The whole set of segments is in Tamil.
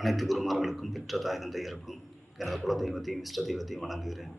அனைத்து குருமார்களுக்கும் பெற்ற தாய் தந்தையருக்கும் எனது குல தெய்வத்தையும் இஷ்ட தெய்வத்தையும் வணங்குகிறேன்.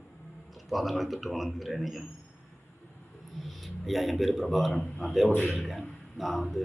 பாதங்களை தொட்டு வணங்குகிறேன் ஐயா. ஐயா என் பேர் பிரபாகரன். நான் தேவடையில் இருக்கேன். நான் வந்து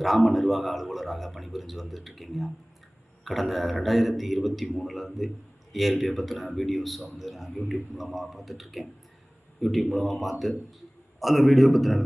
கிராம நிர்வாக அலுவலராக பணிபுரிஞ்சு வந்துட்டுருக்கேங்க கடந்த ரெண்டாயிரத்தி இருபத்தி மூணுலேருந்து ஏஎல்பியை பற்றின வீடியோஸை வந்து நான் யூடியூப் மூலமாக பார்த்துட்ருக்கேன் யூடியூப் மூலமாக பார்த்து அந்த வீடியோ பற்றின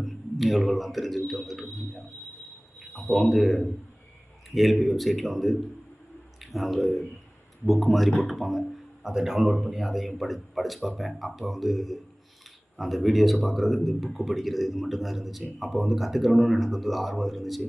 நிகழ்வுகள்லாம் தெரிஞ்சுக்கிட்டு வந்துட்டு இருக்கேங்க அப்போ வந்து ஏஎல்பி வெப்சைட்டில் வந்து ஒரு புக் மாதிரி போட்டிருப்பாங்க. அதை டவுன்லோட் பண்ணி அதையும் படி படித்து பார்ப்பேன். அப்போ வந்து அந்த வீடியோஸை பார்க்குறது இந்த புக்கு படிக்கிறது இது மட்டும்தான் இருந்துச்சு. அப்போ வந்து கற்றுக்கிறணும்னு எனக்கு வந்து ஆர்வம் இருந்துச்சு.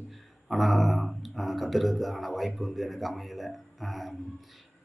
ஆனால் கற்றுக்கிறதுக்கான வாய்ப்பு வந்து எனக்கு அமையலை.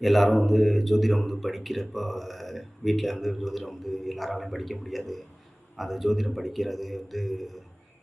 எல்லோரும் வந்து ஜோதிடம் வந்து படிக்கிறப்போ வீட்டில் வந்து ஜோதிடம் வந்து எல்லாராலையும் படிக்க முடியாது. அது ஜோதிடம் படிக்கிறது வந்து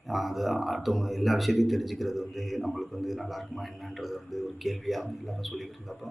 அது அடுத்தவங்க எல்லா விஷயத்தையும் தெரிஞ்சுக்கிறது வந்து நம்மளுக்கு வந்து நல்லா இருக்குமா என்னன்றது வந்து ஒரு கேள்வியாக வந்து எல்லாரும் சொல்லிக்கிட்டு இருந்தப்போ.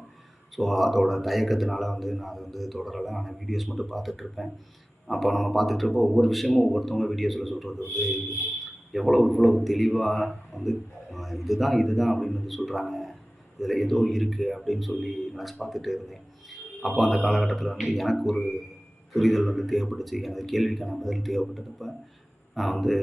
ஸோ அதோட தயக்கத்தினால வந்து நான் அதை வந்து தொடரலை. ஆனால் வீடியோஸ் மட்டும் பார்த்துட்ருப்பேன். அப்போ நம்ம பார்த்துட்ருப்போம் ஒவ்வொரு விஷயமும் ஒவ்வொருத்தவங்க வீடியோஸில் சொல்கிறது வந்து எவ்வளோ இவ்வளோ தெளிவாக வந்து இதுதான் இதுதான் அப்படின்னு வந்து சொல்கிறாங்க இதில் ஏதோ இருக்குது அப்படின்னு சொல்லி நினச்சி பார்த்துட்டு இருந்தேன். அப்போ அந்த காலகட்டத்தில் வந்து எனக்கு ஒரு புரிதல் வந்து தேவைப்பட்டுச்சு. எனது கேள்விக்கான பதில் தேவைப்பட்டதப்ப நான் வந்து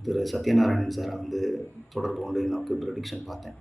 திரு சத்யநாராயணன் சாரை வந்து தொடர்பு கொண்டு எனக்கு ப்ரடிக்ஷன் பார்த்தேன்.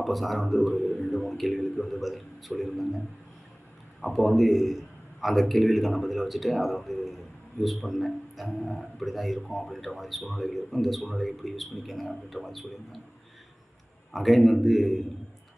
அப்போ சார் வந்து ஒரு ரெண்டு மூணு கேள்விகளுக்கு வந்து பதில் சொல்லியிருந்தாங்க. அப்போ வந்து அந்த கேள்விகளுக்கான பதிலை வச்சுட்டு அதை வந்து யூஸ் பண்ணேன். இப்படி தான் இருக்கும் அப்படின்ற மாதிரி சூழ்நிலைகள் இருக்கும். இந்த சூழ்நிலையை இப்படி யூஸ் பண்ணிக்கோங்க அப்படின்ற மாதிரி சொல்லியிருந்தாங்க. அகைன் வந்து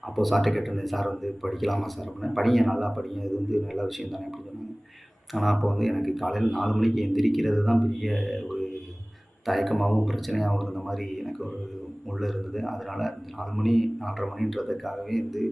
அப்போது சார்கிட்ட கேட்டிருந்தேன் சார் வந்து படிக்கலாமா சார்? அப்படின்னா படிங்க நல்லா படிங்க. இது வந்து நல்ல விஷயம் தானே அப்படின்னு சொன்னாங்க. ஆனால் அப்போ வந்து எனக்கு காலையில் நாலு மணிக்கு எந்திரிக்கிறது தான் பெரிய ஒரு தயக்கமாகவும் பிரச்சனையாகவும் இருந்த மாதிரி எனக்கு ஒரு உள்ளே இருந்தது. அதனால் நாலு மணி நாலரை மணின்றதுக்காகவே வந்து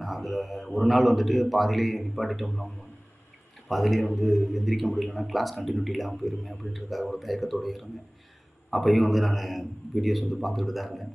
நான் அதில் ஒரு நாள் வந்துட்டு பாதியிலே நிப்பாட்டிட்டோம்னா பாதியிலே வந்து எந்திரிக்க முடியலன்னா கிளாஸ் கண்டினியூட்டி இல்லாமல் போயிருமே அப்படின்றதுக்காக ஒரு தயக்கத்தோடு இருந்தேன். அப்போயும் வந்து நான் வீடியோஸ் வந்து பார்த்துக்கிட்டு தான் இருந்தேன்.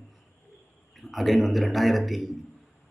அகைன் வந்து ரெண்டாயிரத்தி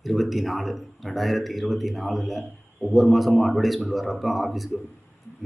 இருபத்தி நாலு ரெண்டாயிரத்தி இருபத்தி நாலில் ஒவ்வொரு மாதமும் அட்வர்டைஸ்மெண்ட் வர்றப்போ ஆஃபீஸ்க்கு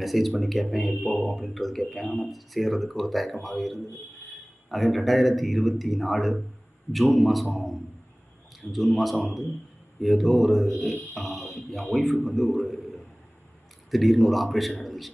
மெசேஜ் பண்ணி கேட்பேன் எப்போ அப்படின்றது கேட்பேன். ஆனால் சேர்கிறதுக்கு ஒரு தயக்கமாக இருந்தது. அதே ரெண்டாயிரத்தி இருபத்தி நாலு ஜூன் மாதம் ஜூன் மாதம் வந்து ஏதோ ஒரு என் ஒய்ஃபுக்கு வந்து ஒரு திடீர்னு ஒரு ஆப்ரேஷன் நடந்துச்சு.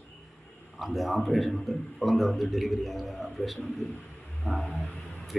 அந்த ஆப்ரேஷன் வந்து குழந்தை வந்து டெலிவரி ஆகிற ஆப்ரேஷன் வந்து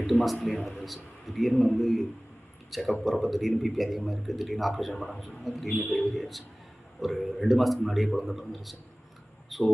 எட்டு மாதத்துலேயே நடந்துருச்சு. திடீர்னு வந்து செக்கப் போகிறப்ப திடீர்னு பிபி அதிகமாக இருக்குது திடீர்னு ஆப்ரேஷன் பண்ண சொன்னாங்க திடீர்னு டெலிவரி ஆயிடுச்சு. ஒரு ரெண்டு மாதத்துக்கு முன்னாடியே குழந்தை பிறந்துருச்சு. ஸோ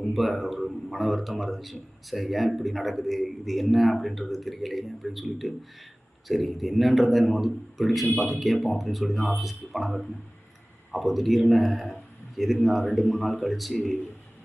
ரொம்ப ஒரு மன வருத்தமாக இருந்துச்சு. சரி ஏன் இப்படி நடக்குது? இது என்ன அப்படின்றது தெரியலையே அப்படின்னு சொல்லிட்டு சரி இது என்னன்றதை நம்ம வந்து ப்ரொடிக்ஷன் பார்த்து கேட்போம் அப்படின்னு சொல்லி தான் ஆஃபீஸ்க்கு பணம் கட்டினேன். அப்போ திடீர்னு எதுக்கு நான் ரெண்டு மூணு நாள் கழித்து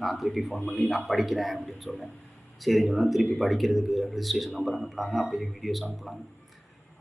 நான் திருப்பி ஃபோன் பண்ணி நான் படிக்கிறேன் அப்படின்னு சொன்னேன். சரின்னு சொன்னால் திருப்பி படிக்கிறதுக்கு ரெஜிஸ்ட்ரேஷன் நம்பர் அனுப்புனாங்க. அப்போயும் வீடியோஸ் அனுப்புனாங்க.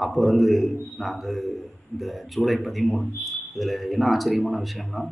அப்போ வந்து நான் வந்து இந்த ஜூலை பதிமூணு இதில் என்ன ஆச்சரியமான விஷயம்னா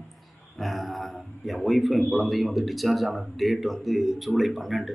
என் ஒய்ஃபும் என் குழந்தையும் வந்து டிஸ்சார்ஜ் ஆன டேட் வந்து ஜூலை பன்னெண்டு.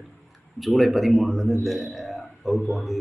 ஜூலை பதிமூணுலேருந்து இந்த வகுப்பு வந்து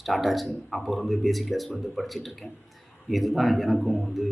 ஸ்டார்ட் ஆச்சு. அப்போ வந்து பேசிக் கிளாஸ் வந்து படிச்சிட்டுருக்கேன் இதுதான் எனக்கும் வந்து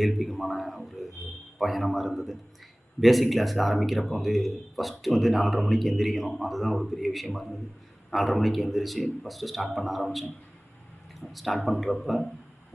ஏழ்பிகமான ஒரு பயணமாக இருந்தது. பேசிக் கிளாஸ் ஆரம்பிக்கிறப்போ வந்து ஃபஸ்ட்டு வந்து நாலரை மணிக்கு எந்திரிக்கணும். அதுதான் ஒரு பெரிய விஷயமா இருந்தது. நாலரை மணிக்கு எந்திரிச்சு ஃபஸ்ட்டு ஸ்டார்ட் பண்ண ஆரம்பித்தேன் ஸ்டார்ட் பண்ணுறப்ப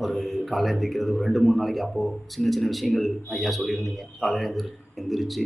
ஒரு காலை எந்திரிக்கிறது ஒரு ரெண்டு மூணு நாளைக்கு அப்போது சின்ன சின்ன விஷயங்கள் ஐயா சொல்லியிருந்தீங்க. காலையில் எந்திரி எந்திரிச்சு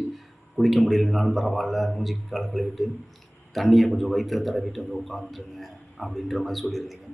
குளிக்க முடியலனாலும் பரவாயில்ல மூஞ்சிக்கு காலை கழுவிட்டு தண்ணியை கொஞ்சம் வயிற்றுல தடவிட்டு வந்து உட்காந்துருங்க அப்படின்ற மாதிரி சொல்லியிருந்தீங்க.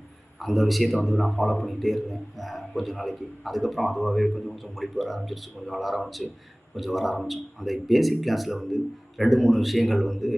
அந்த விஷயத்தை வந்து நான் ஃபாலோ பண்ணிகிட்டே இருந்தேன். கொஞ்ச நாளைக்கு. அதுக்கப்புறம் அதுவாகவே கொஞ்சம் கொஞ்சம் முடிப்பு வர ஆரம்பிச்சிருச்சு. கொஞ்சம் வளர ஆரம்பிச்சு கொஞ்சம் வர ஆரம்பித்தோம் அந்த பேசிக் கிளாஸில் வந்து ரெண்டு மூணு விஷயங்கள் வந்து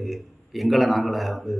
எங்களை நாங்களே வந்து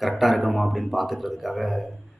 கரெக்டாக இருக்கோமா அப்படின்னு பார்த்துக்கிறதுக்காக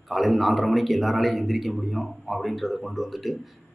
காலையில் நாலரை மணிக்கு எல்லாராலையும் எந்திரிக்க முடியும் அப்படின்றத கொண்டு வந்துட்டு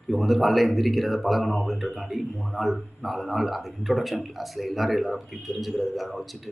இவங்க வந்து காலையில் எந்திரிக்கிறத பழகணும் அப்படின்றக்காண்டி மூணு நாள் நாலு நாள் அந்த இன்ட்ரொடக்ஷன் கிளாஸில் எல்லாரும் எல்லாரை பற்றி தெரிஞ்சுக்கிறதுக்காக வச்சுட்டு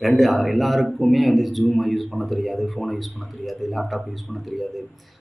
ரெண்டு எல்லாருக்குமே வந்து ஜூமை யூஸ் பண்ண தெரியாது ஃபோனை யூஸ் பண்ண தெரியாது லேப்டாப் யூஸ் பண்ண தெரியாது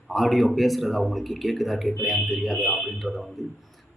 ஆடியோ பேசுகிறது அவங்களுக்கு கேட்குதா கேட்கலையான்னு தெரியாது அப்படின்றத வந்து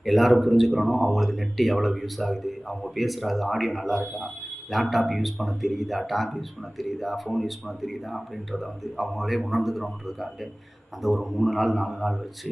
எல்லோரும் புரிஞ்சுக்கிறனோ அவங்களுக்கு நெட்டு எவ்வளோ யூஸ் ஆகுது அவங்க பேசுகிறது ஆடியோ நல்லா இருக்கா லேப்டாப் யூஸ் பண்ண தெரியுதா? டேப் யூஸ் பண்ண தெரியுதா? ஃபோன் யூஸ் பண்ண தெரியுதா? அப்படின்றத வந்து அவங்களே உணர்ந்துக்கிறோன்றதுக்காக அந்த ஒரு மூணு நாள் நாலு நாள் வச்சு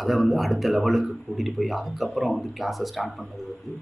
அதை வந்து அடுத்த லெவலுக்கு கூட்டிகிட்டு போய் அதுக்கப்புறம் வந்து கிளாஸை ஸ்டார்ட் பண்ணது வந்து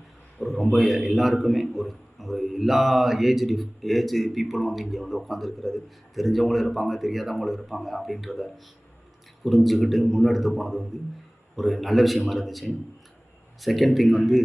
ஒரு ரொம்ப எல்லாருக்குமே ஒரு ஒரு எல்லா ஏஜ் டிஃப் ஏஜ் பீப்புளும் வந்து இங்கே வந்து உட்காந்துருக்கிறது தெரிஞ்சவங்களும் இருப்பாங்க தெரியாதவங்களும் இருப்பாங்க அப்படின்றத புரிஞ்சுக்கிட்டு முன்னெடுத்து போனது வந்து ஒரு நல்ல விஷயமா இருந்துச்சு. செகண்ட் திங் வந்து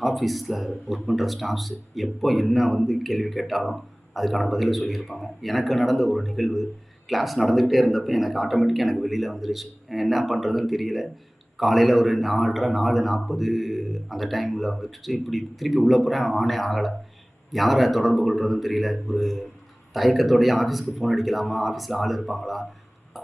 ஆஃபீஸில் ஒர்க் பண்ணுற ஸ்டாஃப்ஸு எப்போ என்ன வந்து கேள்வி கேட்டாலும் அதுக்கான பதிலை சொல்லியிருப்பாங்க. எனக்கு நடந்த ஒரு நிகழ்வு கிளாஸ் நடந்துக்கிட்டே இருந்தப்போ எனக்கு ஆட்டோமேட்டிக்காக எனக்கு வெளியில் வந்துருச்சு. என்ன பண்ணுறதுன்னு தெரியல. காலையில் ஒரு நாலரை நாலு நாற்பது அந்த டைமில் வந்துட்டு இப்படி திருப்பி உள்ளே போகிறேன் ஆனே ஆகலை. யாரை தொடர்பு கொள்கிறதுன்னு தெரியல. ஒரு தயக்கத்தோடைய ஆஃபீஸ்க்கு ஃபோன் அடிக்கலாமா? ஆஃபீஸில் ஆள் இருப்பாங்களா?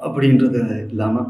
அப்படின்றது இல்லாமல்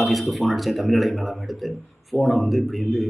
ஆஃபீஸ்க்கு ஃபோன் அடித்தேன் தமிழலை மேலாம் எடுத்து. ஃபோனை வந்து இப்படி வந்து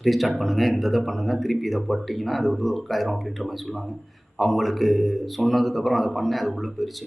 ரீஸ்டார்ட் பண்ணுங்கள் இந்த இதை பண்ணுங்கள் திருப்பி இதை போட்டிங்கன்னா அது வந்து ஒர்க் ஆயிரும் அப்படின்ற மாதிரி சொன்னாங்க. அவங்களுக்கு சொன்னதுக்கப்புறம் அதை பண்ணேன் அது உள்ளே போயிடுச்சு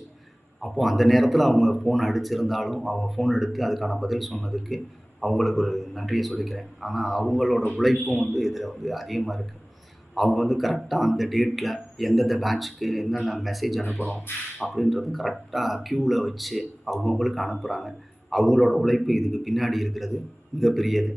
அப்போது அந்த நேரத்தில் அவங்க ஃபோன் அடிச்சிருந்தாலும் அவங்க ஃபோன் எடுத்து அதுக்கான பதில் சொன்னதுக்கு அவங்களுக்கு ஒரு நன்றியை சொல்லிக்கிறேன். ஆனால் அவங்களோட உழைப்பும் வந்து இதில் வந்து அதிகமாக இருக்குது அவங்க வந்து கரெக்டாக அந்த டேட்டில் எந்தெந்த பேட்சுக்கு என்னென்ன மெசேஜ் அனுப்பணும் அப்படின்றது கரெக்டாக க்யூவில் வச்சு அவங்கவுங்களுக்கு அனுப்புகிறாங்க அவங்களோட உழைப்பு இதுக்கு பின்னாடி இருக்கிறது மிகப்பெரியது.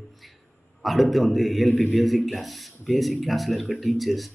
அடுத்து வந்து ஏஎல்பி பேசிக் கிளாஸ் பேசிக் கிளாஸில் இருக்க டீச்சர்ஸ்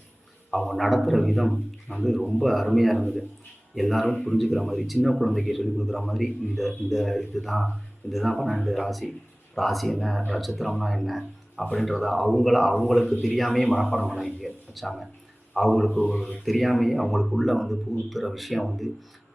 அவங்க நடத்துகிற விதம் வந்து ரொம்ப அருமையாக இருந்தது. எல்லாரும் புரிஞ்சுக்கிற மாதிரி சின்ன குழந்தைக்கு சொல்லிக் கொடுக்குற மாதிரி இந்த இந்த இதுதான் இதுதான் பன்னெண்டு ராசி. ராசி என்ன நட்சத்திரம்னா என்ன அப்படின்றத அவங்கள அவங்களுக்கு தெரியாமையே மனப்பாடம் பண்ண வச்சாங்க. அவங்களுக்கு தெரியாமையே அவங்களுக்குள்ளே வந்து புகுத்துற விஷயம் வந்து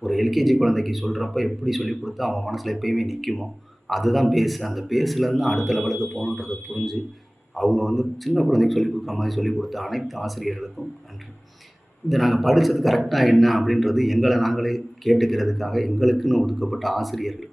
ஒரு எல்கேஜி குழந்தைக்கு சொல்கிறப்ப எப்படி சொல்லிக் கொடுத்தா அவங்க மனசில் எப்பயுமே நிற்குமோ அதுதான் பேஸு அந்த பேஸுலேருந்து அடுத்த லெவலுக்கு போகணுன்றதை புரிஞ்சு அவங்க வந்து சின்ன குழந்தைக்கு சொல்லிக் கொடுக்குற மாதிரி சொல்லிக் கொடுத்த அனைத்து ஆசிரியர்களுக்கும் நன்றி. இந்த நாங்கள் படித்தது கரெக்டாக என்ன அப்படின்றது எங்களை நாங்களே கேட்டுக்கிறதுக்காக எங்களுக்குன்னு ஒதுக்கப்பட்ட ஆசிரியர்கள்.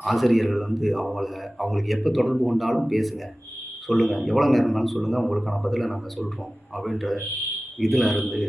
ஆசிரியர்கள் வந்து அவங்கள அவங்களுக்கு எப்போ தொடர்பு கொண்டாலும் பேசுங்க. சொல்லுங்கள் எவ்வளோ நேரம்னாலும் சொல்லுங்கள் உங்களுக்கான பதிலை நாங்கள் சொல்கிறோம் அப்படின்ற இதில் இருந்து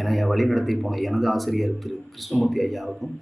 என்னை வழி நடத்தி போன எனது ஆசிரியர் திரு கிருஷ்ணமூர்த்தி ஐயாவுக்கும்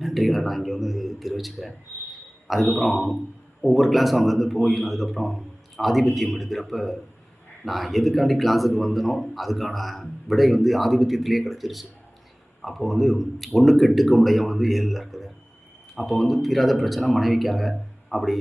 நன்றிகளை நான் இங்கே வந்து தெரிவிச்சுக்கிறேன். அதுக்கப்புறம் ஒவ்வொரு கிளாஸ் அங்கேருந்து போய் அதுக்கப்புறம் ஆதிபத்தியம் எடுக்கிறப்ப நான் எதுக்காண்டி கிளாஸுக்கு வந்தனோ அதுக்கான விடை வந்து ஆதிபத்தியத்திலே கிடச்சிருச்சு. அப்போது வந்து ஒன்றுக்கு எட்டுக்கு முடியும் வந்து ஏழில் இருக்குது அப்போ வந்து தீராத பிரச்சனை மனைவிக்காக அப்படி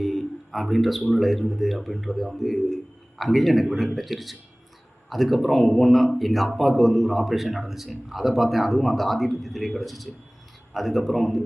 அப்படின்ற சூழ்நிலை இருந்தது அப்படின்றது வந்து அங்கேயும் எனக்கு விட கிடச்சிருச்சு. அதுக்கப்புறம் ஒவ்வொன்றா எங்கள் அப்பாவுக்கு வந்து ஒரு ஆப்ரேஷன் நடந்துச்சு. அதை பார்த்தேன். அதுவும் அந்த ஆதிபத்தியத்திலே கிடச்சிச்சு. அதுக்கப்புறம் வந்து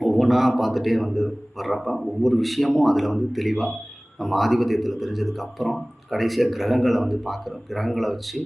ஒவ்வொன்றா பார்த்துட்டே வந்து வர்றப்ப ஒவ்வொரு விஷயமும் அதில் வந்து தெளிவாக நம்ம ஆதிபத்தியத்தில் தெரிஞ்சதுக்கு அப்புறம் கடைசியாக கிரகங்களை வந்து பார்க்குறோம். கிரகங்களை வச்சு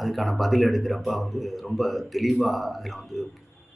அதுக்கான பதில் எடுக்கிறப்ப வந்து ரொம்ப தெளிவாக அதில் வந்து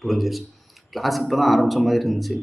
புரிஞ்சிருச்சு. கிளாஸ் இப்போ தான் ஆரம்பித்த மாதிரி இருந்துச்சு.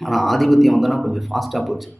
ஆனால் ஆதிபத்தியம் வந்தோன்னா கொஞ்சம் ஃபாஸ்ட்டாக போச்சு.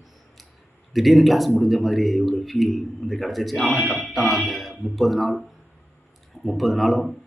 திடீர்னு கிளாஸ் முடிஞ்ச மாதிரி ஒரு ஃபீல் வந்து கிடச்சிச்சு. ஆனால் கரெக்டாக அந்த முப்பது நாள். முப்பது நாளும்.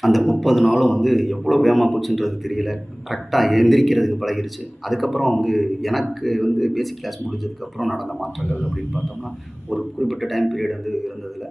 அந்த முப்பது நாளும் வந்து எவ்வளோ வேகமாக போச்சுன்றது தெரியல. கரெக்டாக எந்திரிக்கிறதுக்கு பழகிருச்சு. அதுக்கப்புறம் வந்து எனக்கு வந்து பேசிக் கிளாஸ் முடிஞ்சதுக்கப்புறம் நடந்த மாற்றங்கள் அப்படின்னு பார்த்தோம்னா ஒரு குறிப்பிட்ட டைம் பீரியட் வந்து இருந்ததில்.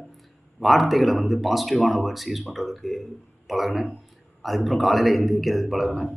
வார்த்தைகளை வந்து பாசிட்டிவான வேர்ட்ஸ் யூஸ் பண்ணுறதுக்கு பழகினேன். அதுக்கப்புறம் காலையில் எந்திரிக்கிறதுக்கு பழகினேன்.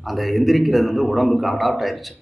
அந்த எந்திரிக்கிறது வந்து உடம்புக்கு அடாப்ட் ஆயிடுச்சு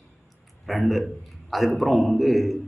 ரெண்டு. அதுக்கப்புறம் வந்து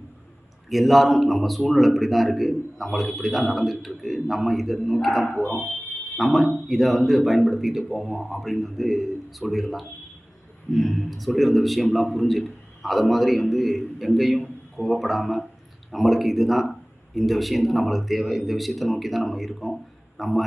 எல்லாரும் நம்ம சூழ்நிலை இப்படி தான் இருக்குது நம்மளுக்கு இப்படி தான் நடந்துக்கிட்டு இருக்குது நம்ம இதை நோக்கி தான் போகிறோம் நம்ம இதை வந்து பயன்படுத்திக்கிட்டு போவோம் அப்படின்னு வந்து சொல்லியிருந்தாங்க. சொல்லியிருந்த விஷயம்லாம் புரிஞ்சுட்டு அதை மாதிரி வந்து எங்கேயும் கோவப்படாமல் நம்மளுக்கு இதுதான் இந்த விஷயந்தான் நம்மளுக்கு தேவை. இந்த விஷயத்தை நோக்கி தான் நம்ம இருக்கோம். நம்ம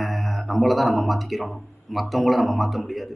நம்மளை தான் நம்ம மாற்றிக்கிறோம் மற்றவங்கள நம்ம மாற்ற முடியாது.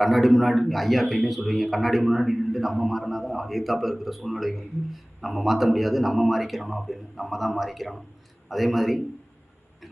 கண்ணாடி முன்னாடி ஐயா எப்பயுமே சொல்லுவீங்க. கண்ணாடி முன்னாடி நின்று நம்ம மாறினா தான் எதிர்த்தாப்பில் இருக்கிற சூழ்நிலை வந்து நம்ம மாற்ற முடியாது. நம்ம மாறிக்கிறணும் அப்படின்னு நம்ம தான் மாறிக்கிறணும். அதே மாதிரி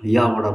ஐயாவோட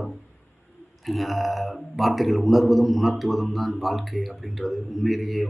வார்த்தைகள் உணர்வதும் உணர்த்துவதும் தான் வாழ்க்கை அப்படின்றது உண்மையிலேயே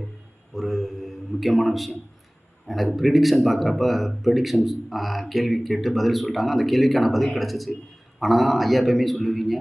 ஒரு முக்கியமான விஷயம். எனக்கு ப்ரிடிக்ஷன் பார்க்குறப்ப ப்ரிடிக்ஷன்ஸ் கேள்வி கேட்டு பதில் சொல்லிட்டாங்க. அந்த கேள்விக்கான பதில் கிடச்சிச்சு. ஆனால் ஐயா எப்பயுமே சொல்லுவீங்க.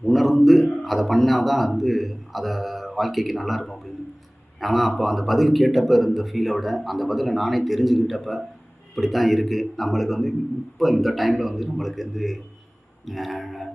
உணர்ந்து அதை பண்ணால் தான் வந்து அதை வாழ்க்கைக்கு நல்லாயிருக்கும் அப்படின்னு. ஆனால் அப்போ அந்த பதில் கேட்டப்போ இருந்த ஃபீலை விட அந்த பதிலை நானே தெரிஞ்சுக்கிட்டப்ப இப்படி தான் இருக்குது நம்மளுக்கு வந்து இப்போ இந்த டைமில் வந்து நம்மளுக்கு வந்து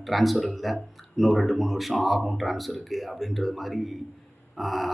ட்ரான்ஸ்ஃபர் இல்லை. இன்னும் ரெண்டு மூணு வருஷம் ஆகும் ட்ரான்ஸ்ஃபருக்கு அப்படின்றது மாதிரி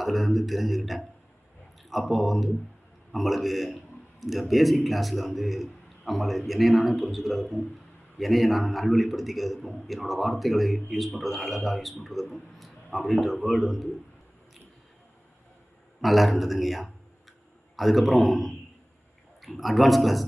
அதுலேருந்து தெரிஞ்சுக்கிட்டேன் அப்போது வந்து நம்மளுக்கு இந்த பேசிக் கிளாஸில் வந்து நம்மளை என்னை நானே புரிஞ்சுக்கிறதுக்கும் என்னையை நான் நல்வழிப்படுத்திக்கிறதுக்கும் என்னோடய வார்த்தைகளை யூஸ் பண்ணுறது நல்லதாக யூஸ் பண்ணுறதுக்கும் அப்படின்ற வேர்டு வந்து நல்லா இருந்ததுங்கய்யா அதுக்கப்புறம் அட்வான்ஸ் கிளாஸ்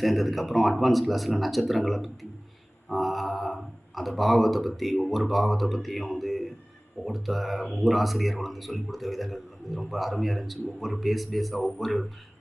சேர்ந்ததுக்கப்புறம் அட்வான்ஸ் கிளாஸில் நட்சத்திரங்களை பற்றி அந்த பாவத்தை பற்றி ஒவ்வொரு பாவத்தை பற்றியும் வந்து ஒவ்வொருத்த ஒவ்வொரு ஆசிரியர்கள் வந்து சொல்லிக் கொடுத்த விதங்கள் வந்து ரொம்ப அருமையாக இருந்துச்சு. ஒவ்வொரு பேஸ் பேஸாக ஒவ்வொரு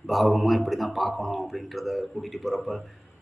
பாவமாக இப்படி தான் பார்க்கணும் அப்படின்றத கூட்டிகிட்டு போகிறப்ப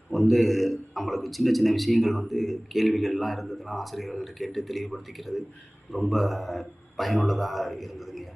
வந்து நம்மளுக்கு சின்ன சின்ன விஷயங்கள் வந்து கேள்விகள்லாம் இருந்ததுன்னா ஆசிரியர்கள்ட்ட கேட்டு தெளிவுபடுத்திக்கிறது ரொம்ப பயனுள்ளதாக இருந்ததுங்கய்யா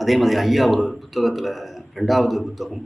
அதே மாதிரி ஐயா ஒரு புத்தகத்தில் ரெண்டாவது புத்தகம்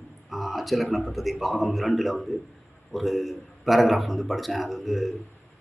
அச்சலக்கண பத்ததி பாகம் இரண்டில் வந்து ஒரு பேராகிராஃப் வந்து படித்தேன் அது வந்து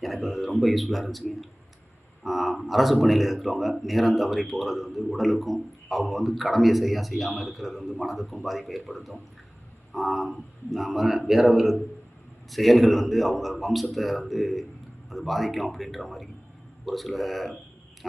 எனக்கு ரொம்ப யூஸ்ஃபுல்லாக இருந்துச்சுங்க. அரசு பணியில் இருக்கிறவங்க நேரம் தவறி போகிறது வந்து உடலுக்கும் அவங்க வந்து கடமையை செய்ய செய்யாமல் இருக்கிறது வந்து மனதுக்கும் பாதிப்பை ஏற்படுத்தும். நம்ம வேற ஒரு செயல்கள் வந்து அவங்க வம்சத்தை வந்து அது பாதிக்கும் அப்படின்ற மாதிரி ஒரு சில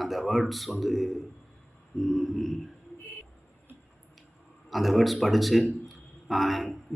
அந்த வேர்ட்ஸ் வந்து அந்த வேர்ட்ஸ் படித்து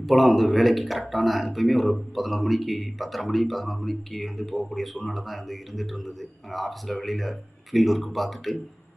இப்போலாம் வந்து வேலைக்கு கரெக்டான எப்பயுமே ஒரு பதினோரு மணிக்கு பத்தரை மணி பதினோரு மணிக்கு வந்து போகக்கூடிய சூழ்நிலை தான் வந்து இருந்துகிட்டு இருந்தது. ஆஃபீஸில் வெளியில் ஃபீல்டு ஒர்க்கு பார்த்துட்டு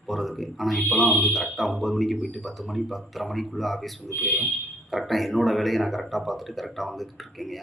போகிறதுக்கு ஆனால் இப்போலாம் வந்து கரெக்டாக ஒம்பது மணிக்கு போயிட்டு பத்து மணி பத்தரை மணிக்குள்ளே ஆஃபீஸ் வந்து போயிடும். கரெக்டாக என்னோடய வேலையை நான் கரெக்டாக பார்த்துட்டு கரெக்டாக வந்துக்கிட்டு இருக்கேங்க.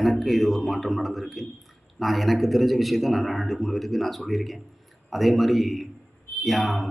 எனக்கு இது ஒரு மாற்றம் நடந்திருக்கு. நான் எனக்கு தெரிஞ்ச விஷயத்த நான் ரெண்டு மூணு பேருக்கு நான் சொல்லியிருக்கேன். அதே மாதிரி என்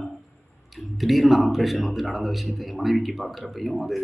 திடீர்னு ஆப்ரேஷன் வந்து நடந்த விஷயத்தை என் மனைவிக்கு பார்க்குறப்பையும் அது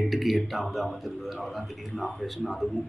எட்டுக்கு எட்டாக வந்து அமைஞ்சிருந்ததுனால தான் திடீர்னு ஆப்ரேஷன் அதுவும்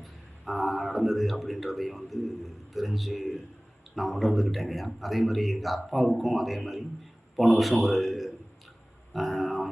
நடந்தது அப்படின்றதையும் வந்து தெரிஞ்சு நான் உணர்ந்துக்கிட்டேங்கய்யா அதே மாதிரி எங்கள் அப்பாவுக்கும் அதே மாதிரி போன வருஷம் ஒரு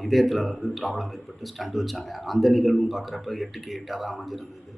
இதயத்தில் வந்து ப்ராப்ளம் ஏற்பட்டு ஸ்டண்ட் வச்சாங்க. அந்த நிகழ்வும் பார்க்குறப்ப எட்டுக்கு எட்டாக தான் அமைஞ்சிருந்தது.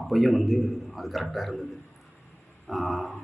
அப்பையும் வந்து அது கரெக்டாக இருந்தது.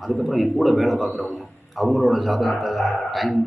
அதுக்கப்புறம் என் கூட வேலை பார்க்குறவங்க அவங்களோட ஜாதகத்தை டைம்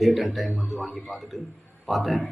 டேட் அண்ட் டைம் வந்து வாங்கி பார்த்துட்டு பார்த்தேன்.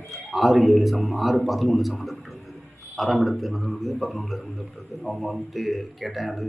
ஆறு ஏழு சம் ஆறு பதினொன்று சம்மந்தப்பட்டிருந்தது. ஆறாம் இடத்து வந்து பதினொன்றில் சம்மந்தப்பட்டிருக்கு அவங்க வந்துட்டு கேட்டேன் அது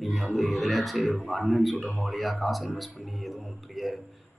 நீங்கள் வந்து எதுலையாச்சும் உங்கள் அண்ணன் சொல்கிறவங்க வழியாக காசு இன்வெஸ்ட் பண்ணி எதுவும் பெரிய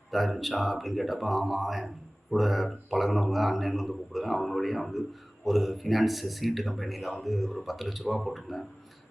இதாக இருந்துச்சா அப்படின்னு கேட்டப்போ ஆமாம் கூட பழகுனவங்க அண்ணன் வந்து கூப்பிடுவேன். அவங்க வழியாக வந்து ஒரு ஃபினான்ஸ் சீட்டு கம்பெனியில் வந்து ஒரு பத்து லட்ச ரூபா போட்டிருந்தேன்.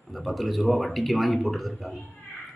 அந்த பத்து லட்ச ரூபா வட்டிக்கு வாங்கி போட்டுருந்துருக்காங்க.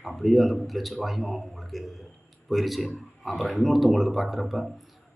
அப்படியே அந்த பத்து லட்ச ரூபாயும் அவங்களுக்கு போயிடுச்சு அப்புறம் இன்னொருத்தவங்களுக்கு பார்க்குறப்ப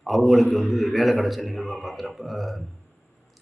அவங்களுக்கு வந்து வேலை கிடைச்ச நிகழ்வை பார்க்குறப்ப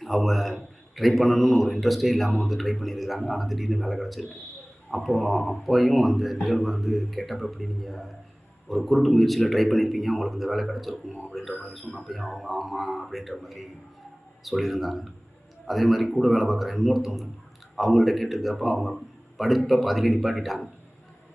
அவங்க ட்ரை பண்ணணும்னு ஒரு இன்ட்ரெஸ்டே இல்லாமல் வந்து ட்ரை பண்ணியிருக்காங்க ஆனால் திடீர்னு வேலை கிடச்சிருக்கு. அப்போது அப்போயும் அந்த நிகழ்வு வந்து கேட்டப்போ எப்படி நீங்கள் ஒரு குருட்டு முயற்சியில் ட்ரை பண்ணியிருப்பீங்க உங்களுக்கு இந்த வேலை கிடச்சிருக்குமோ அப்படின்ற மாதிரி சொன்னப்பையும் அவங்க ஆமாம் அப்படின்ற மாதிரி சொல்லியிருந்தாங்க. அதே மாதிரி கூட வேலை பார்க்குற இன்னொருத்தவங்க அவங்கள்ட்ட கேட்டுக்கிறப்ப அவங்க படிப்பை பாதிலே நிப்பாட்டிட்டாங்க.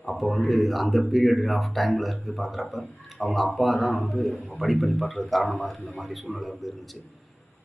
அப்போ வந்து அந்த பீரியட் ஆஃப் டைமில் இருந்து பார்க்குறப்ப அவங்க அப்பா தான் வந்து அவங்க படிப்பை நிப்பாட்டுறது காரணமாக இருந்த மாதிரி சூழ்நிலை வந்து இருந்துச்சு.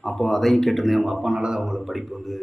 அப்போ அதையும் கேட்டிருந்தேன் அவங்க அப்பானால தான் அவங்களுக்கு படிப்பு வந்து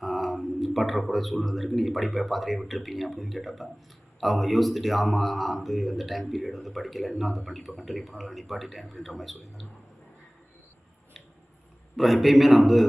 ஆஹ், நிப்பாட்டுறக்கூட சூழ்நிலை இருக்குது நீங்கள் படிப்பை பாதிலே விட்டுருப்பீங்க அப்படின்னு கேட்டப்ப அவங்க யோசித்துட்டு ஆமாம் நான் வந்து அந்த டைம் பீரியட் வந்து படிக்கலை. இன்னும் அந்த படிப்பை கண்டினியூ பண்ணலாம் நிப்பாட்டிட்டேன் அப்படின்ற மாதிரி சொல்லியிருந்தாங்க. அப்புறம் எப்பயுமே நான் வந்து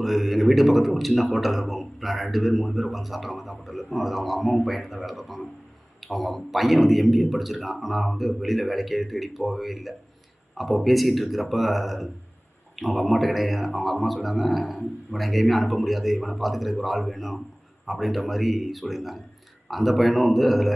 ஒரு எங்கள் வீட்டு பக்கத்தில் ஒரு சின்ன ஹோட்டல் இருக்கும். ரெண்டு பேர் மூணு பேர் உட்காந்து சாப்பிட்ற மாதிரி தான் ஹோட்டல் இருக்கும். அது அவங்க அம்மாவும் பையன் தான் வேலை பார்ப்பாங்க. அவங்க பையன் வந்து எம்பிஏ படிச்சிருக்கான். ஆனால் வந்து வெளியில் வேலைக்கே தேடி போகவே இல்லை. அப்போ பேசிகிட்டு இருக்கிறப்ப அவங்க அம்மாட்ட கிடையாது அவங்க அம்மா சொன்னாங்க இவனை எங்கேயுமே அனுப்ப முடியாது. இவனை பார்த்துக்கிறதுக்கு ஒரு ஆள் வேணும் அப்படின்ற மாதிரி சொல்லியிருந்தாங்க. அந்த பையனும் வந்து அதில்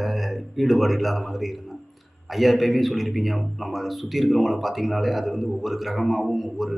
ஈடுபாடு இல்லாத மாதிரி இருந்தான். ஐயா எப்பயுமே சொல்லியிருப்பீங்க. நம்ம சுற்றி இருக்கிறவங்கள பார்த்தீங்கனாலே அது வந்து ஒவ்வொரு கிரகமாகவும் ஒவ்வொரு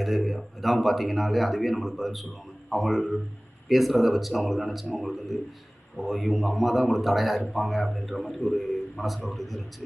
இது இதாகவும் பார்த்தீங்கனாலே அதுவே நம்மளுக்கு பதில் சொல்லுவாங்க. அவங்க பேசுகிறத வச்சு அவங்களுக்கு நினச்சேன் அவங்களுக்கு வந்து ஓ இவங்க அம்மா தான் அவங்களுக்கு தடையாக இருப்பாங்க அப்படின்ற மாதிரி ஒரு மனசில் ஒரு இது இருந்துச்சு.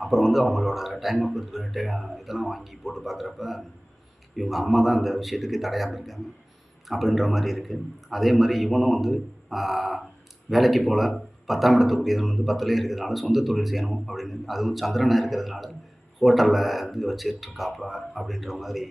அப்புறம் வந்து அவங்களோட டைம் பொறுத்து இதெல்லாம் வாங்கி போட்டு பார்க்குறப்ப இவங்க அம்மா தான் அந்த விஷயத்துக்கு தடையாக இருக்காங்க அப்படின்ற மாதிரி இருக்குது அதே மாதிரி இவனும் வந்து வேலைக்கு போகல பத்தாம் இடத்துக்குரியது வந்து பத்தலே இருக்கிறதுனால சொந்த தொழில் செய்யணும் அப்படின்னு. அதுவும் சந்திரனாக இருக்கிறதுனால ஹோட்டலில் வந்து வச்சுட்ருக்காப்புல அப்படின்ற மாதிரி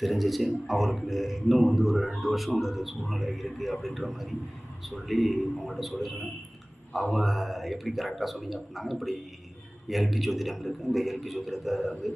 தெரிஞ்சிச்சு. அவருக்கு இன்னும் வந்து ஒரு ரெண்டு வருஷம் அந்த சூழ்நிலை இருக்குது அப்படின்ற மாதிரி சொல்லி அவங்கள்ட்ட சொல்லியிருந்தேன். அவங்க எப்படி கரெக்டாக சொன்னீங்க அப்படின்னாங்க இப்படி ஏல்பி ஜோதிடம் இருக்குது இந்த ஏல்பி ஜோதிடத்தை வந்து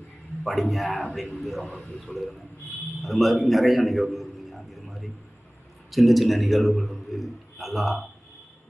படிங்க அப்படின்னு வந்து அவங்களுக்கு சொல்லியிருந்தேன். அது மாதிரி நிறைய நிகழ்வுகள் இருந்தீங்க. இது மாதிரி சின்ன சின்ன நிகழ்வுகள் வந்து நல்லா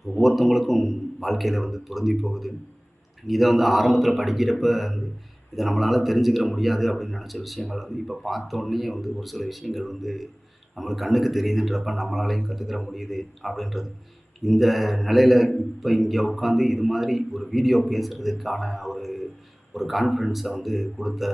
ஒவ்வொருத்தவங்களுக்கும் வாழ்க்கையில் வந்து பொருந்தி போகுது. இதை வந்து ஆரம்பத்தில் படிக்கிறப்ப வந்து இதை நம்மளால் தெரிஞ்சுக்கிற முடியாது அப்படின்னு நினச்ச விஷயங்கள் வந்து இப்போ பார்த்தோன்னே வந்து ஒரு சில விஷயங்கள் வந்து நம்மளுக்கு கண்ணுக்கு தெரியுதுன்றப்ப நம்மளாலையும் கற்றுக்கிற முடியுது அப்படின்றது. இந்த நிலையில் இப்போ இங்கே உட்காந்து இது மாதிரி ஒரு வீடியோ பேசுகிறதுக்கான ஒரு ஒரு கான்ஃபிடென்ஸை வந்து கொடுத்த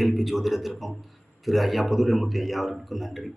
ஏல்பி ஜோதிடத்திற்கும் திரு ஐயா புதுரைமூர்த்தி ஐயா அவர்களுக்கும் நன்றி.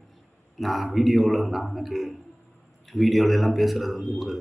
நான் வீடியோவில் நான் எனக்கு வீடியோவிலலாம் பேசுகிறது வந்து ஒரு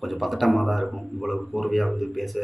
கொஞ்சம் பதட்டமாக தான் இருக்கும். இவ்வளவு கோர்வையாக வந்து பேச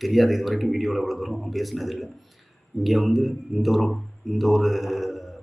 தெரியாது. இது வரைக்கும் வீடியோவில் இவ்வளோ தூரம் பேசினதில்லை இங்கே வந்து இந்த ஒரு இந்த ஒரு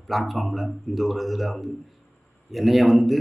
பிளாட்ஃபார்மில் இந்த ஒரு இதில் வந்து என்னையை வந்து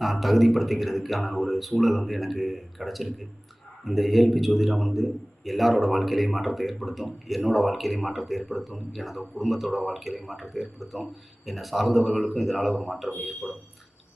நான் தகுதிப்படுத்திக்கிறதுக்கான ஒரு சூழல் வந்து எனக்கு கிடச்சிருக்கு. இந்த ஏஎல்பி ஜோதிடம் வந்து எல்லாரோட வாழ்க்கையிலையும் மாற்றத்தை ஏற்படுத்தும். என்னோடய வாழ்க்கையிலையும் மாற்றத்தை ஏற்படுத்தும். எனது குடும்பத்தோட வாழ்க்கையிலையும் மாற்றத்தை ஏற்படுத்தும். என்னை சார்ந்தவர்களுக்கும் இதனால் ஒரு மாற்றம் ஏற்படும்.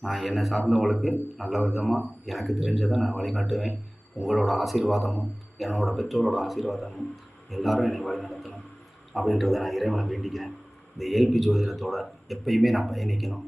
நான் என்னை சார்ந்தவங்களுக்கு நல்ல விதமாக எனக்கு தெரிஞ்சதை நான் வழிகாட்டுவேன். உங்களோட ஆசீர்வாதமும் என்னோட பெற்றோரோட ஆசீர்வாதமும் எல்லாரும் என்னை வழிநடத்தணும் அப்படின்றத நான் இறைவனை வேண்டிக்கிறேன். இந்த ஏல்பி ஜோதிடத்தோட எப்பயுமே நான் பயணிக்கணும்.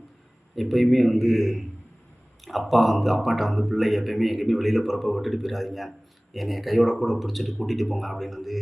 எப்பயுமே வந்து அப்பா வந்து அப்பாட்ட வந்து பிள்ளை எப்பயுமே எங்கேயுமே வெளியில் போகிறப்ப விட்டுட்டு போயிடாதீங்க என்னை கையோட கூட பிடிச்சிட்டு கூட்டிகிட்டு போங்க அப்படின்னு வந்து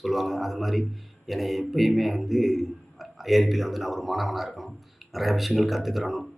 சொல்லுவாங்க. அது மாதிரி என்னை எப்பயுமே வந்து ஏல்பியில் வந்து நான் ஒரு மாணவனாக இருக்கணும். நிறையா விஷயங்கள் கற்றுக்கிறணும்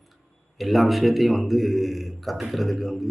எல்லா விஷயத்தையும் வந்து கற்றுக்கிறதுக்கு வந்து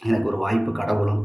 எனக்கு ஒரு வாய்ப்பு கடவுளும்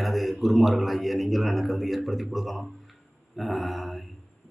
எனது குருமார்கள் ஐயா நீங்களும் எனக்கு வந்து ஏற்படுத்தி கொடுக்கணும்.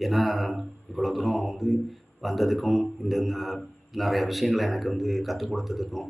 ஏன்னா இவ்வளோ தூரம் வந்து வந்ததுக்கும் இந்த நிறைய விஷயங்களை எனக்கு வந்து கற்றுக் கொடுத்ததுக்கும்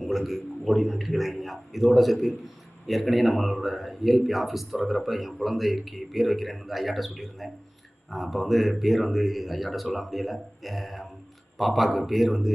உங்களுக்கு கோடி நன்றிகள் ஐயா. இதோட சேர்த்து ஏற்கனவே நம்மளோட இஎல்பி ஆஃபீஸ் திறக்கிறப்ப என் குழந்தைக்கு பேர் வைக்கிறேன்னு வந்து ஐயாட்ட சொல்லியிருந்தேன். அப்போ வந்து பேர் வந்து ஐயாட்ட சொல்ல முடியலை. பாப்பாவுக்கு பேர் வந்து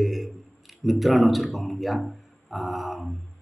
மித்ரான்னு வச்சுருக்கோம் ஐயா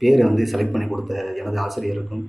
பேரை வந்து செலக்ட் பண்ணி கொடுத்த எனது ஆசிரியருக்கும்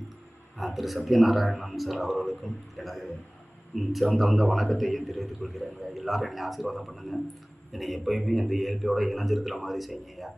திரு சத்யநாராயணன் சார் அவர்களுக்கும் எனது சிறந்த வந்த வணக்கத்தையும் தெரிவித்துக் கொள்கிறேன். எல்லாரும் என்னை ஆசீர்வாதம் பண்ணுங்கள் என்னை எப்போயுமே அந்த இயல்பையோடு இணைஞ்சிருக்கிற மாதிரி செய்யுங்க ஐயா.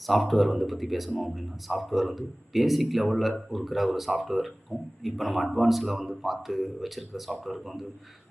சாஃப்ட்வேர் வந்து பற்றி பேசணும் அப்படின்னா சாஃப்ட்வேர் வந்து பேசிக் லெவலில் இருக்கிற ஒரு சாஃப்ட்வேர் இருக்கும். இப்போ நம்ம அட்வான்ஸில் வந்து பார்த்து வச்சுருக்கிற சாஃப்ட்வேருக்கும் வந்து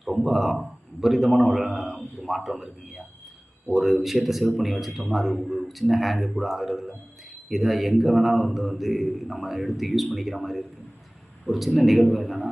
ரொம்ப விபரீதமான ஒரு ஒரு மாற்றம் இருக்குங்கய்யா ஒரு விஷயத்தை சேவ் பண்ணி வச்சுட்டோம்னா அது ஒரு சின்ன ஹேங்கு கூட ஆகிறதில்ல. இதை எங்கே வேணாலும் வந்து வந்து நம்ம எடுத்து யூஸ் பண்ணிக்கிற மாதிரி இருக்குது ஒரு சின்ன நிகழ்வு என்னென்னா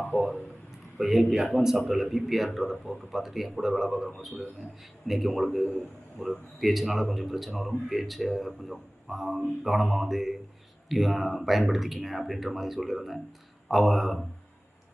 அப்போது இப்போ ஏபி அட்வான்ஸ் சாஃப்ட்வேரில் பிபிஆர்ன்றதை போட்டு பார்த்துட்டு என் கூட வேலை பார்க்குறவங்க சொல்லியிருந்தேன் இன்றைக்கி உங்களுக்கு ஒரு பேச்சுனால கொஞ்சம் பிரச்சனை வரும். பேச்சை கொஞ்சம் கவனமாக வந்து பயன்படுத்திக்கிங்க அப்படின்ற மாதிரி சொல்லியிருந்தேன். அவ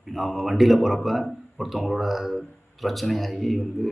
அவங்க வண்டியில் போகிறப்ப ஒருத்தவங்களோட பிரச்சனையாகி வந்து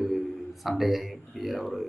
சண்டையாகி ஒரு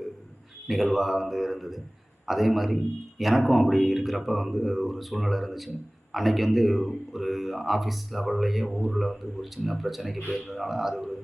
நிகழ்வாக வந்து இருந்தது. அதே மாதிரி எனக்கும் அப்படி இருக்கிறப்ப வந்து ஒரு சூழ்நிலை இருந்துச்சு. அன்னைக்கு வந்து ஒரு ஆஃபீஸ் லெவல்லையே ஊரில் வந்து ஒரு சின்ன பிரச்சனைக்கு போயிருந்ததுனால அது ஒரு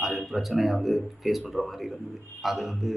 அது பிரச்சனையை வந்து ஃபேஸ் பண்ணுற மாதிரி இருந்தது. அது வந்து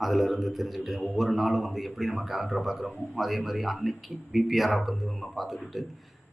அதில் இருந்து தெரிஞ்சுக்கிட்டேன் ஒவ்வொரு நாளும் வந்து எப்படி நம்ம கேலண்டரை பார்க்குறோமோ அதே மாதிரி அன்னைக்கு பிபிஆரை வந்து நம்ம பார்த்துக்கிட்டு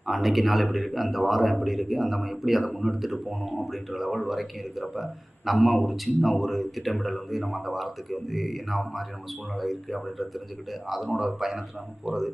அன்னைக்கு நாள் எப்படி இருக்குது அந்த வாரம் எப்படி இருக்குது அந்த நம்ம எப்படி அதை முன்னெடுத்துட்டு போகணும்? அப்படின்ற லெவல் வரைக்கும் இருக்கிறப்ப நம்ம ஒரு சின்ன ஒரு திட்டமிடல் வந்து நம்ம அந்த வாரத்துக்கு வந்து என்ன மாதிரி நம்ம சூழ்நிலை இருக்குது அப்படின்றத தெரிஞ்சுக்கிட்டு அதனோட பயணத்தில் நம்ம போகிறது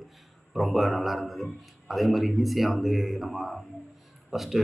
ரொம்ப நல்லா இருந்தது. அதே மாதிரி ஈஸியாக வந்து நம்ம ஃபஸ்ட்டு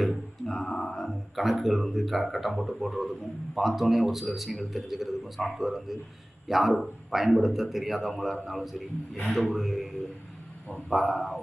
கணக்குகள் வந்து க கட்டம் போட்டு போடுறதுக்கும் பார்த்தோன்னே ஒரு சில விஷயங்கள் தெரிஞ்சுக்கிறதுக்கும் சாஃப்ட்வேர் வந்து யார் பயன்படுத்த தெரியாதவங்களாக இருந்தாலும் சரி எந்த ஒரு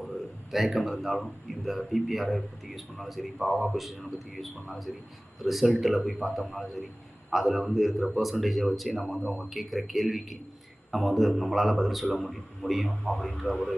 ஒரு தயக்கம் இருந்தாலும் இந்த பிபிஆரை பற்றி யூஸ் பண்ணாலும் சரி பாவா பொசிஷனை பற்றி யூஸ் பண்ணாலும் சரி ரிசல்ட்டில் போய் பார்த்தோம்னாலும் சரி அதில் வந்து இருக்கிற பர்சன்டேஜை வச்சு நம்ம வந்து அவங்க கேட்குற கேள்விக்கு நம்ம வந்து நம்மளால் பதில் சொல்ல முடியும் முடியும் அப்படின்ற ஒரு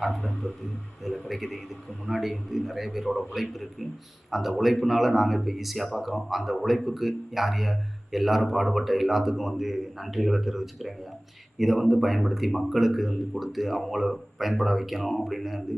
கான்ஃபிடென்ட் வந்து இதில் கிடைக்கிது. இதுக்கு முன்னாடி வந்து நிறைய பேரோட உழைப்பு இருக்குது அந்த உழைப்புனால நாங்கள் இப்போ ஈஸியாக பார்க்குறோம் அந்த உழைப்புக்கு யார் யார் எல்லாரும் பாடுபட்ட எல்லாத்துக்கும் வந்து நன்றிகளை தெரிவிச்சுக்கிறேங்க. இதை வந்து பயன்படுத்தி மக்களுக்கு வந்து கொடுத்து அவங்கள பயன்பட வைக்கணும் அப்படின்னு வந்து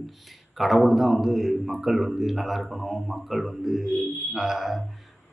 கடவுள் தான் வந்து மக்கள் வந்து நல்லா இருக்கணும் மக்கள் வந்து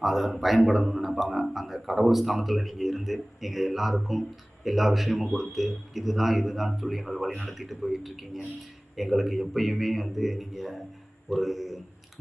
அதை பயன்படணும்னு நினைப்பாங்க. அந்த கடவுள் ஸ்தானத்தில் நீங்கள் இருந்து எங்கள் எல்லாருக்கும் எல்லா விஷயமும் கொடுத்து இதுதான் இதுதான் சொல்லி எங்களை வழி நடத்திட்டு போயிட்டுருக்கீங்க. எங்களுக்கு எப்பயுமே வந்து நீங்கள் ஒரு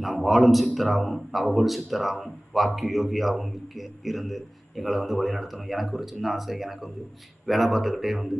நான் வாழும் சித்தராகவும் நவகோள் சித்தராகவும் வாக்கு யோகியாகவும் இருக்கு இருந்து எங்களை வந்து வழிநடத்தணும் எனக்கு ஒரு சின்ன ஆசை. எனக்கு வந்து வேலை பார்த்துக்கிட்டே வந்து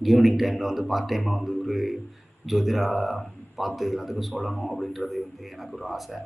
ஈவினிங் டைமில் வந்து பார்ட் டைமாக வந்து ஒரு ஜோதிடா பார்த்து எல்லாத்துக்கும் சொல்லணும் அப்படின்றது வந்து எனக்கு ஒரு ஆசை.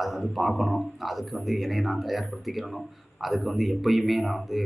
அது வந்து பார்க்கணும். அதுக்கு வந்து என்னையை நான் தயார்படுத்திக்கிறணும் அதுக்கு வந்து எப்பயுமே நான் வந்து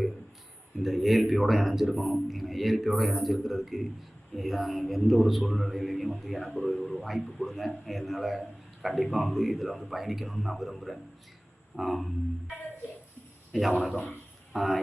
இந்த ஏஎல்பியோடு இணைஞ்சிருக்கணும். ஏஎல்பியோட இணைஞ்சிருக்கிறதுக்கு எந்த ஒரு சூழ்நிலையிலையும் வந்து எனக்கு ஒரு ஒரு வாய்ப்பு கொடுங்க. என்னால் கண்டிப்பாக வந்து இதில் வந்து பயணிக்கணும்னு நான் விரும்புகிறேன் ஐயா வணக்கம்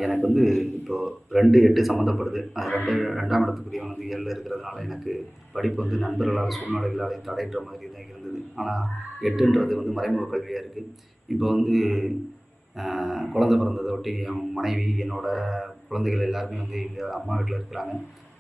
எனக்கு வந்து இப்போது ரெண்டு எட்டு சம்மந்தப்படுது அது ரெண்டு ரெண்டாம் இடத்துக்குரியவன் வந்து ஏழில் இருக்கிறதுனால எனக்கு படிப்பு வந்து நண்பர்களால் சூழ்நிலைகளால் தடைன்ற மாதிரி தான் இருந்தது. ஆனால் எட்டுன்றது வந்து மறைமுக கல்வியாக இருக்குது இப்போ வந்து குழந்தை பிறந்ததை ஒட்டி என் மனைவி என்னோடய குழந்தைகள் எல்லாருமே வந்து எங்கள் அம்மா வீட்டில் இருக்கிறாங்க.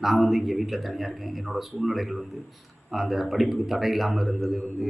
நான் வந்து இங்கே வீட்டில் தனியாக இருக்கேன். என்னோடய சூழ்நிலைகள் வந்து அந்த படிப்புக்கு தடை இல்லாமல் இருந்தது வந்து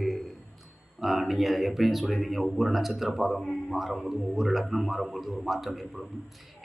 நீங்கள் எப்பயும் சொல்லியிருந்தீங்க ஒவ்வொரு நட்சத்திர பாதம் மாறும்போதும் ஒவ்வொரு லக்னம் மாறும்போதும் ஒரு மாற்றம் ஏற்படும்.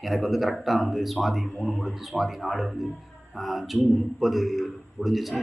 எனக்கு வந்து கரெக்டாக வந்து சுவாதி மூணு முடிஞ்சு சுவாதி நாலு வந்து ஜூன் முப்பது முடிஞ்சிச்சு.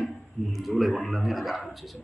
ஜூலை ஒன்றுலேருந்து எனக்கு ஆரம்பிச்சிச்சு.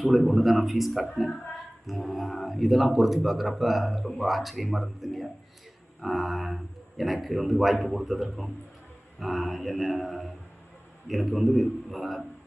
ஜூலை ஒன்று தான் நான் ஃபீஸ் கட்டினேன். இதெல்லாம் பொருத்தி பார்க்குறப்ப ரொம்ப ஆச்சரியமாக இருந்தது இல்லையா எனக்கு வந்து வாய்ப்பு கொடுத்ததற்கும் என்னை எனக்கு வந்து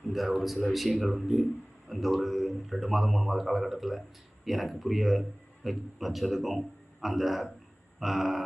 இந்த ஒரு சில விஷயங்கள் வந்து இந்த ஒரு ரெண்டு மாதம் மூணு மாத காலகட்டத்தில் எனக்கு புரிய வை- வச்சதுக்கும் அந்த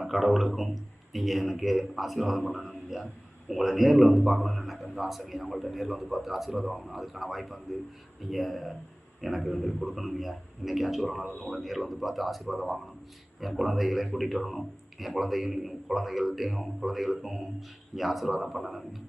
கடவுளுக்கும் நீங்கள் எனக்கு ஆசீர்வாதம் பண்ணணும் ஐயா உங்களை நேரில் வந்து பார்க்கணும்னு எனக்கு வந்து ஆசைங்க உங்கள்கிட்ட நேரில் வந்து பார்த்து ஆசீர்வாதம் வாங்கணும். அதுக்கான வாய்ப்பை வந்து நீங்கள் எனக்கு வந்து கொடுக்கணுங்க என்னைக்காச்சும் ஒரு நாள் உங்களை நேரில் வந்து பார்த்து ஆசீர்வாதம் வாங்கணும். என் குழந்தைகளையும் கூட்டிகிட்டு வரணும். என் குழந்தையும் நீங்கள் குழந்தைகள்கிட்டையும் குழந்தைகளுக்கும் நீங்கள் ஆசீர்வாதம் பண்ணணுங்க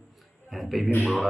எப்பயுமே உங்களோட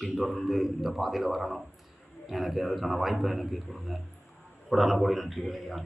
பின்தொடர்ந்து இந்த பாதையில் வரணும். எனக்கு அதுக்கான வாய்ப்பை எனக்கு கொடுங்க. கோடான கோடி நன்றிகள் ஐயா.